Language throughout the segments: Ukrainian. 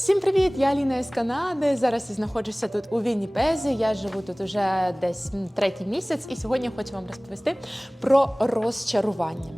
Всім привіт! Я Аліна із Канади. Зараз я знаходжуся тут у Вінніпезі. Я живу тут уже десь третій місяць, і сьогодні хочу вам розповісти про розчарування.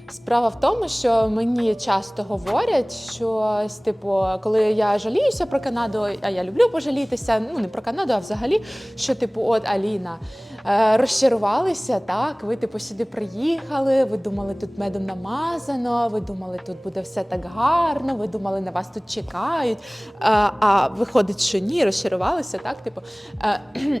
Справа в тому, що мені часто говорять, що типу, коли я жаліюся про Канаду, а я люблю пожалітися, ну не про Канаду, а взагалі, що типу, от Аліна, е, розчарувалися, так, ви типу сюди приїхали, ви думали, тут медом намазано, ви думали, тут буде все так гарно, ви думали, на вас тут чекають. А, а виходить, що ні, розчарувалися, так, типу. Е,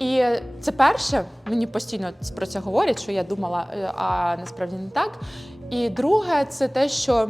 і це перше, мені постійно про це говорять, що я думала, е, а насправді не так. І друге, це те, що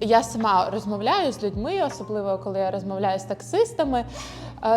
я сама розмовляю з людьми, особливо коли я розмовляю з таксистами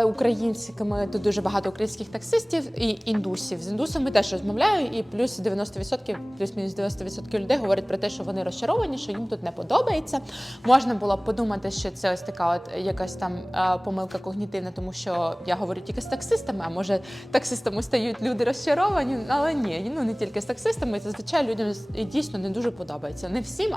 українськими. Тут дуже багато українських таксистів і індусів. З індусами теж розмовляю, і плюс 90%, плюс-мінус 90% людей говорять про те, що вони розчаровані, що їм тут не подобається. Можна було б подумати, що це ось така, от якась там е, помилка когнітивна, тому що я говорю тільки з таксистами, а може таксистами стають люди розчаровані, але ні, ну не тільки з таксистами. Зазвичай людям з- дійсно не дуже подобається. Не всім,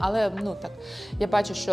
але ну так я бачу, що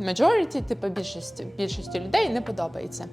majority, типу більшість більшості людей не подобається.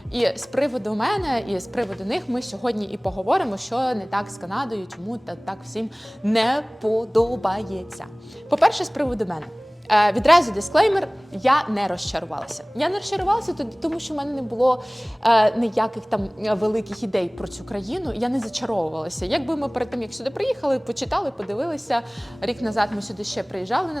І з приводу мене, і з приводу них ми сьогодні і поговоримо, що не так з Канадою, чому та так всім не подобається. По-перше, з приводу мене. Е, Відразу дисклеймер, я не розчарувалася. Я не розчарувалася тоді, тому що в мене не було е, ніяких там великих ідей про цю країну. Я не зачаровувалася. Якби ми перед тим, як сюди приїхали, почитали, подивилися. Рік назад ми сюди ще приїжджали на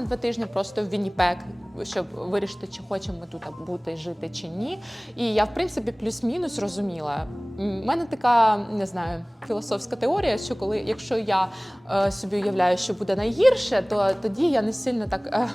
два тижні, просто в Вінніпек, щоб вирішити, чи хочемо ми тут бути, жити чи ні. І я, в принципі, плюс-мінус розуміла. У мене така не знаю філософська теорія, що коли якщо я е, собі уявляю, що буде найгірше, то тоді я не сильно так, е,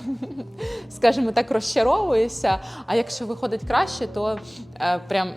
скажімо так, розчаровуюся. А якщо виходить краще, то е, прям.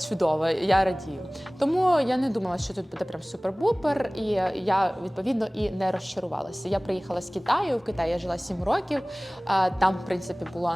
Чудово, я радію. Тому я не думала, що тут буде прям супер-бупер, і я відповідно і не розчарувалася. Я приїхала з Китаю. В Китаї я жила 7 років. е, Там, в принципі, було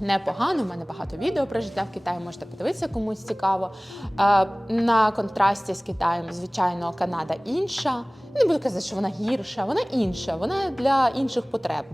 непогано. У мене багато відео про життя в Китаї. Можете подивитися, комусь цікаво. Е, На контрасті з Китаєм, звичайно, Канада інша. Не буду казати, що вона гірша, вона інша, вона для інших потреб.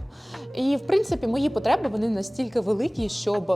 І в принципі, мої потреби вони настільки великі, щоб.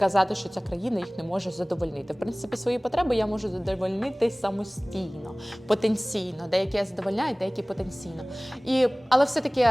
Казати, що ця країна їх не може задовольнити. В принципі, свої потреби я можу задовольнити самостійно, потенційно. Деякі я задовольняю, деякі потенційно. І, але все-таки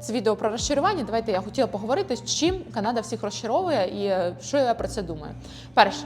це відео про розчарування. Давайте я хотіла поговорити, з чим Канада всіх розчаровує і е, що я про це думаю. Перше.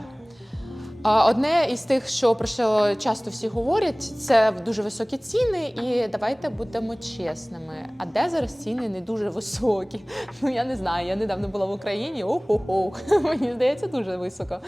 Одне із тих, що про що часто всі говорять, це дуже високі ціни, і давайте будемо чесними. А де зараз ціни не дуже високі? Ну я не знаю. Я недавно була в Україні. Охо-хо, мені здається, дуже високо.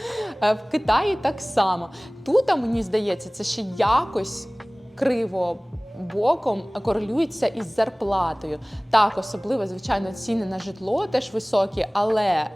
Е, В Китаї так само. Тут, мені здається, це ще якось криво. Боком корелюється із зарплатою. Так, особливо, звичайно, ціни на житло теж високі, але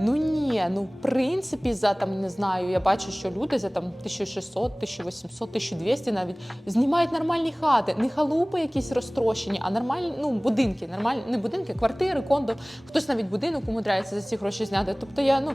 Ну ні, ну в принципі, за там не знаю, я бачу, що люди за там 1600, 1800, 1200 навіть знімають нормальні хати, не халупи якісь розтрощені, а нормальні ну будинки, нормальні не будинки, квартири, кондо. Хтось навіть будинок умудряється за ці гроші зняти. Тобто я ну,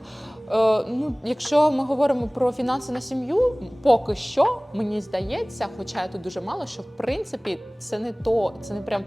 е, ну якщо ми говоримо про фінанси на сім'ю, поки що мені здається, хоча я тут дуже мало, що в принципі це не то, це не прям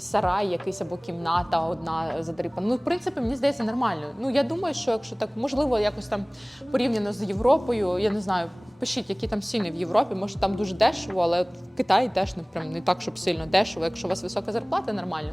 сарай якийсь або кімната одна задрипана. Ну, в принципі, мені здається, нормально. Ну, я думаю, що якщо так можливо, якось там порівняно з Європою, я не знаю. Пишіть, які там ціни в Європі, може там дуже дешево, але в Китаї теж не прям не так, щоб сильно дешево. Якщо у вас висока зарплата, нормально.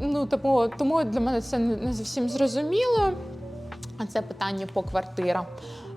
Ну тому, тому для мене це не зовсім зрозуміло. А це питання по квартирам.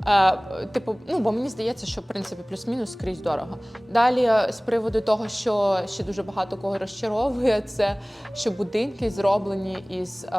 Е, типу, ну бо мені здається, що в принципі плюс-мінус скрізь дорого. Далі е, з приводу того, що ще дуже багато кого розчаровує, це що будинки зроблені із е,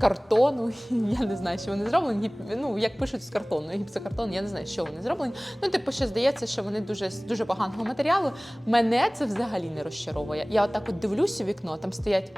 картону. Я не знаю, що вони зроблені. Ну як пишуть з картону, гіпсокартон, я не знаю, що вони зроблені. Ну, типу, ще здається, що вони дуже з дуже поганого матеріалу. Мене це взагалі не розчаровує. Я отак от дивлюся у вікно, там стоять.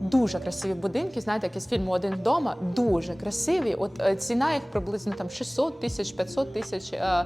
Дуже красиві будинки, знаєте, як із фільму Один вдома. Дуже красиві. От е, ціна їх приблизно там 600 тисяч, 500 тисяч. Е,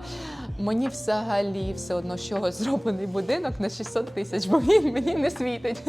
мені взагалі все одно, чого зроблений будинок на 600 тисяч, бо він мені не світить.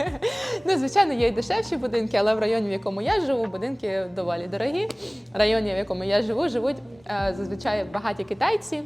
ну, звичайно, є і дешевші будинки, але в районі, в якому я живу, будинки доволі дорогі. В районі, в якому я живу, живуть е, зазвичай багаті китайці.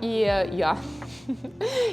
І е, я.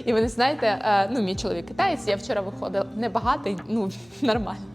І ви знаєте, е, ну мій чоловік китаєць, я вчора виходила не багатий, ну нормально.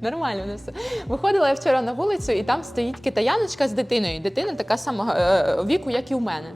Нормально воно все. Виходила я вчора на вулицю, і там стоїть китаяночка з дитиною. Дитина така самого е, віку, як і у мене.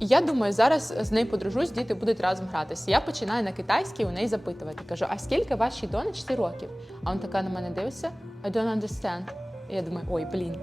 І я думаю, зараз з нею подружусь, діти будуть разом гратися. Я починаю на китайській у неї запитувати. Кажу, а скільки вашій донечці років? А вона така на мене дивиться: I don't understand. І я думаю, ой, блін.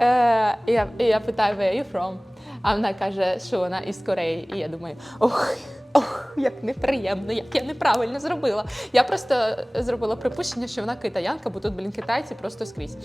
Я питаю, where are you from? А вона каже, що вона із Кореї. І я думаю, ох, ох, як неприємно, як я неправильно зробила. Я просто зробила припущення, що вона китаянка, бо тут, блін, китайці просто скрізь.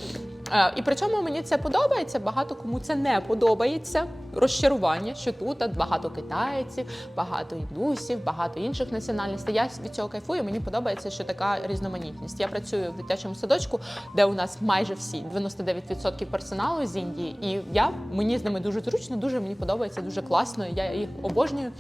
Е, і причому мені це подобається, багато кому це не подобається. Розчарування, що тут багато китайців, багато індусів, багато інших національностей. Я від цього кайфую. Мені подобається, що така різноманітність. Я працюю в дитячому садочку, де у нас майже всі 99% персоналу з Індії, і я мені з ними дуже зручно, дуже мені подобається, дуже класно. Я їх обожнюю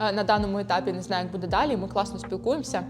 Е, на даному етапі. Не знаю, як буде далі. Ми класно спілкуємося.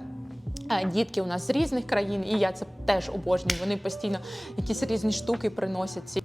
Е, Дітки у нас з різних країн, і я це теж обожнюю. Вони постійно якісь різні штуки приносять.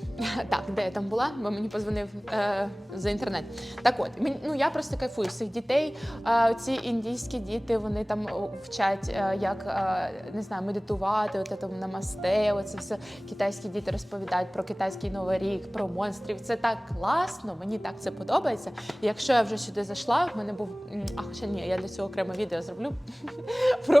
Так, де я там була, бо мені позвонив е, за інтернет. Так от, мені, ну я просто кайфую цих дітей. Е, ці індійські діти вони там вчать, е, як е, не знаю, медитувати, от там намасте, оце все китайські діти розповідають про китайський новий рік, про монстрів. Це так класно, мені так це подобається. Якщо я вже сюди зайшла, в мене був а хоча ні, я для цього окреме відео зроблю про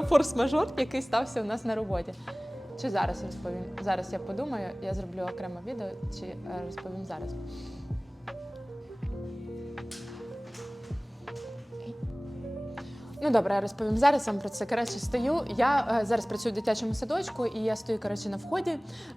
форс-мажор, який стався у нас на роботі. Чи зараз розповім? Зараз я подумаю, я зроблю окреме відео, чи е, розповім зараз. Ну добре, я розповім зараз вам про це. Коротше, стою. Я е, зараз працюю в дитячому садочку, і я стою коротше, на вході.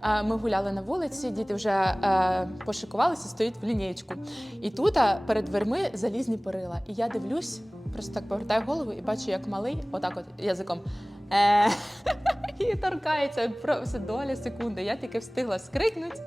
Е, ми гуляли на вулиці, діти вже е, пошикувалися, стоять в лінієчку. І тут е, перед дверми залізні перила. І я дивлюсь, просто так повертаю голову і бачу, як малий, отак от язиком. Е, і торкається просто доля секунди. Я тільки встигла скрикнути,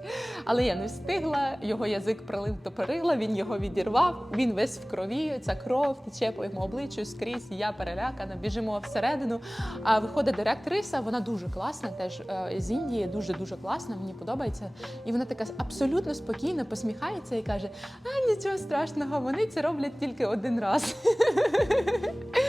але я не встигла. Його язик прилив до перила, він його відірвав. Він весь в крові. Ця кров тече по йому обличчю скрізь. Я перелякана, біжимо всередину. А виходить директриса, вона дуже класна, теж е, з Індії, дуже дуже класна. Мені подобається. І вона така абсолютно спокійно посміхається і каже: А нічого страшного, вони це роблять тільки один раз.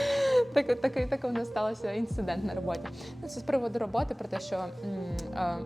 Так, такий так у нас стався інцидент на роботі. Ну, це з приводу роботи, про те, що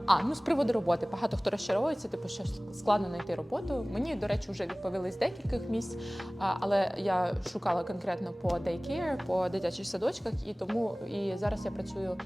а ну з приводу роботи багато хто розчаровується, типу, що складно знайти роботу. Мені, до речі, вже відповіли з декількох місць, але я шукала конкретно по daycare, по дитячих садочках, і тому і зараз я працюю.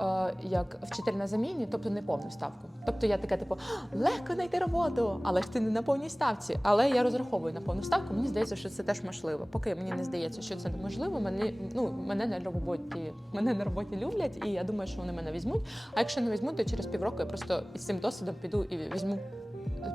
Е, Як вчитель на заміні, тобто не повну ставку. Тобто я така, типу, легко знайти роботу, але ж ти не на повній ставці. Але я розраховую на повну ставку. Мені здається, що це теж можливо. Поки мені не здається, що це неможливо, Мені ну мене на роботі мене на роботі люблять, і я думаю, що вони мене візьмуть. А якщо не візьмуть, то через півроку я просто із цим досвідом піду і візьму.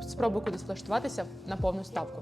Спробую кудись влаштуватися на повну ставку.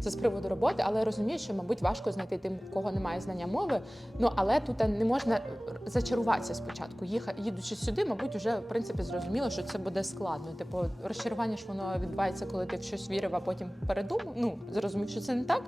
Це з приводу роботи, але я розумію, що, мабуть, важко знайти тим, кого немає знання мови. Ну але тут не можна зачаруватися спочатку. Їха, їдучи сюди, мабуть, вже в принципі зрозуміло, що це буде складно. Типу, розчарування ж воно відбувається, коли ти в щось вірив, а потім передумав. Ну зрозумів, що це не так.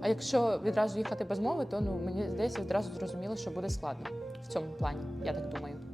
А якщо відразу їхати без мови, то ну мені здається, відразу зрозуміло, що буде складно в цьому плані. Я так думаю.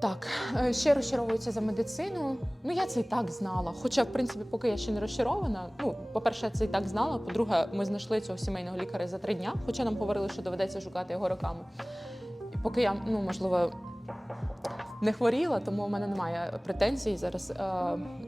Так, е, ще розчаровуються за медицину. Ну я це і так знала. Хоча, в принципі, поки я ще не розчарована. Ну, по-перше, я це і так знала. По-друге, ми знайшли цього сімейного лікаря за три дня, хоча нам говорили, що доведеться шукати його роками. І поки я, ну можливо, не хворіла, тому у мене немає претензій зараз е,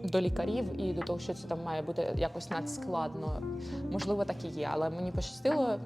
до лікарів і до того, що це там має бути якось надскладно. Можливо, так і є, але мені пощастило.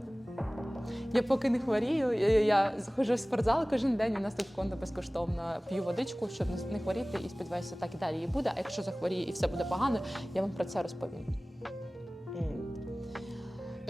Я поки не хворію, я, ходжу в спортзал кожен день. У нас тут конта безкоштовно п'ю водичку, щоб не- не хворіти, і сподіваюся, так і далі і буде. А якщо захворію і все буде погано, я вам про це розповім.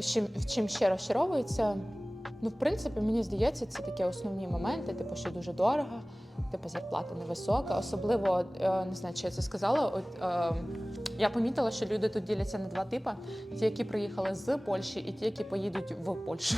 Чим, чим ще розчаровується? Ну, в принципі, мені здається, це такі основні моменти, типу, що дуже дорого, типу, зарплата невисока. Особливо, е, не знаю, чи я це сказала. От, е, я помітила, що люди тут діляться на два типи: ті, які приїхали з Польщі, і ті, які поїдуть в Польщу.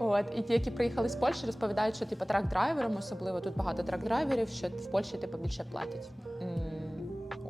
От, і ті, які приїхали з Польщі, розповідають, що типу, трак-драйверам, особливо тут багато трак-драйверів, що в Польщі типу, більше платять.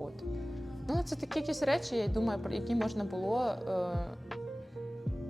От. Ну, це такі якісь речі, я думаю, про які можна було. Е,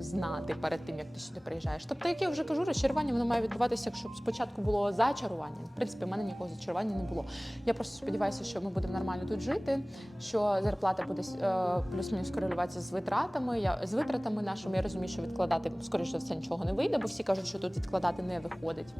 знати перед тим, як ти сюди приїжджаєш. Тобто, як я вже кажу, розчарування воно має відбуватися, якщо спочатку було зачарування. В принципі, в мене нікого зачарування не було. Я просто сподіваюся, що ми будемо нормально тут жити, що зарплата буде е, плюс-мінус корелюватися з витратами. Я з витратами нашими я розумію, що відкладати скоріш за все нічого не вийде, бо всі кажуть, що тут відкладати не виходить.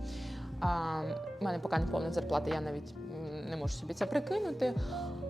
В мене поки не повна зарплата, я навіть не можу собі це прикинути.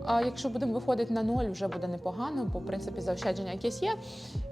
А якщо будемо виходити на ноль, вже буде непогано, бо в принципі заощадження якесь є.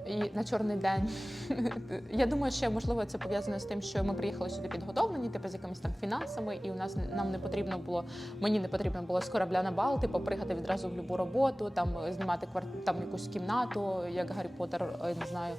І на чорний день я думаю, що можливо це пов'язано з тим, що ми приїхали сюди підготовлені, типу з якимись там фінансами, і у нас нам не потрібно було, мені не потрібно було з корабля на бал, типу приїхати відразу в будь-яку роботу, там знімати квар... там якусь кімнату, як Гаррі Поттер, е, не знаю,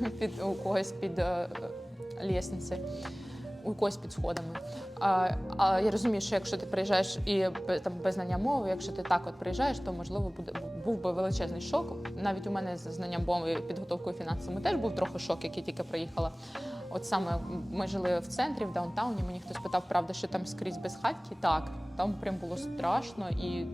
е, під у когось під е, лісниці. У когось під сходами. А, а я розумію, що якщо ти приїжджаєш і там без знання мови, якщо ти так от приїжджаєш, то можливо буде був би величезний шок. Навіть у мене з знанням мови підготовкою фінансами теж був трохи шок, який тільки приїхала. От саме ми жили в центрі, в даунтауні. Мені хтось питав, правда, що там скрізь безхатьки. Так, там прям було страшно і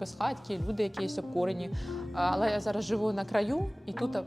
безхатьки, люди якісь обкурені. Але я зараз живу на краю, і тут е,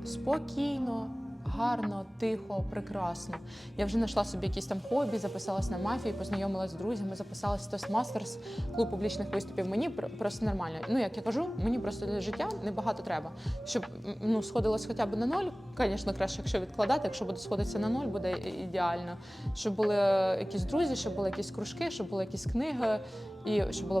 спокійно, гарно, тихо, прекрасно. Я вже знайшла собі якісь там хобі, записалась на мафію, познайомилася з друзями, записалась в Toastmasters, клуб публічних виступів. Мені просто нормально. Ну як я кажу, мені просто для життя небагато треба. Щоб ну сходилось хоча б на ноль. Звісно, краще, якщо відкладати. Якщо буде сходитися на ноль, буде ідеально. Щоб були якісь друзі, щоб були якісь кружки, щоб були якісь книги. І щоб було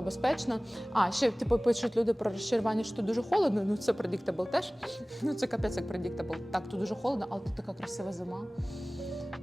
безпечно. А ще типу пишуть люди про розчарування, що тут дуже холодно. Ну це predictable теж. Ну це капець як predictable. Так, тут дуже холодно, але тут така красива зима.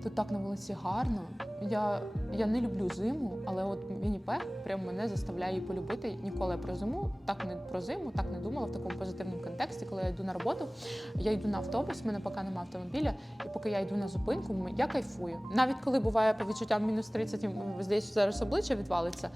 Тут так на вулиці гарно. Я, я не люблю зиму, але от Вінніпег прям мене заставляє її полюбити. Ніколи про зиму, так не про зиму, так не думала в такому позитивному контексті. Коли я йду на роботу, я йду на автобус, в мене поки немає автомобіля, і поки я йду на зупинку, я кайфую. Навіть коли буває по відчуттям мінус 30, і, здається, зараз обличчя відвалиться,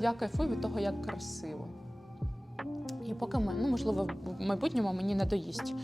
я кайфую від того, як красиво. І поки ну можливо, в майбутньому мені надоїсть.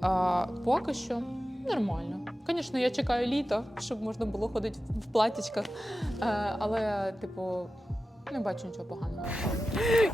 А, поки що нормально. Звісно, я чекаю літа, щоб можна було ходити в платічках, е, але, типу, не бачу нічого поганого.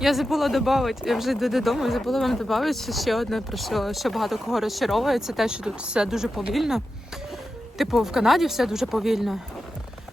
Я забула додати, я вже йду додому, забула вам додати що ще одне, про що, що багато кого розчаровує, це те, що тут все дуже повільно. Типу, в Канаді все дуже повільно.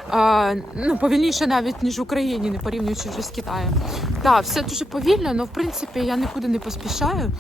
А, ну, повільніше навіть, ніж в Україні, не порівнюючи вже з Китаєм. Так, все дуже повільно, але в принципі я нікуди не поспішаю.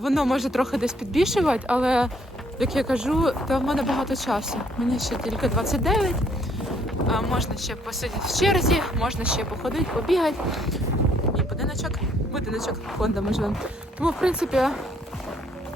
Воно може трохи десь підбільшувати, але як я кажу, то в мене багато часу. Мені ще тільки 29. А, можна ще посидіти в черзі, можна ще походити, побігати. Мій будиночок, будиночок фонда ми живемо. Тому, в принципі,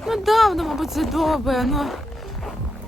ну да, воно, мабуть, задовбає, ну,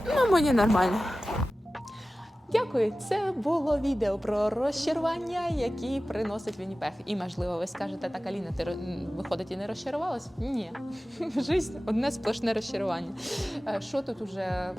ну мені нормально. Дякую, це було відео про розчарування, які приносить Вінніпег. І можливо, ви скажете, так Аліна, ти виходить і не розчарувалась? Ні, жизнь одне сплошне розчарування. Е, Що тут уже?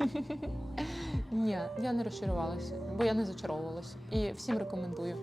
Ні, я не розчарувалася, бо я не зачаровувалась. І всім рекомендую.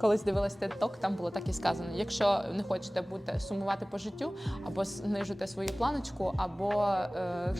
Колись дивилась TED Talk, там було так і сказано: якщо не хочете бути сумувати по життю, або знижуйте свою планочку, або е,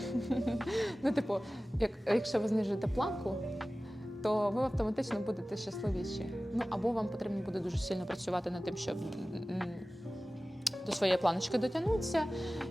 ну, типу, як, якщо ви знижуєте планку, то ви автоматично будете щасливіші. Ну або вам потрібно буде дуже сильно працювати над тим, щоб до своєї планочки дотягнутися.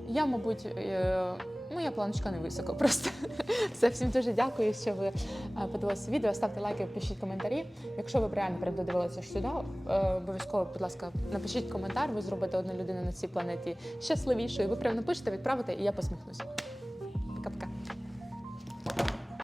Я, мабуть, е, моя планочка не високо. Просто все всім дуже дякую, що ви е, подивилися відео. Ставте лайки, пишіть коментарі. Якщо ви реально передивилися сюди, е, обов'язково, будь ласка, напишіть коментар. Ви зробите одну людину на цій планеті щасливішою. Ви прямо напишете, відправите, і я посміхнусь.